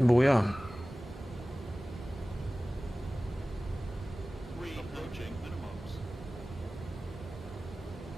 Buja.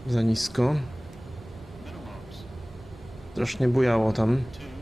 Za nisko. Strasznie bujało tam. 200.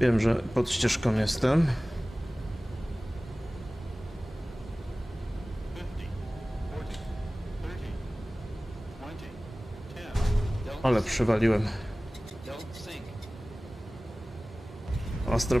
Wiem, że pod ścieżką jestem. Ale przywaliłem. Ostro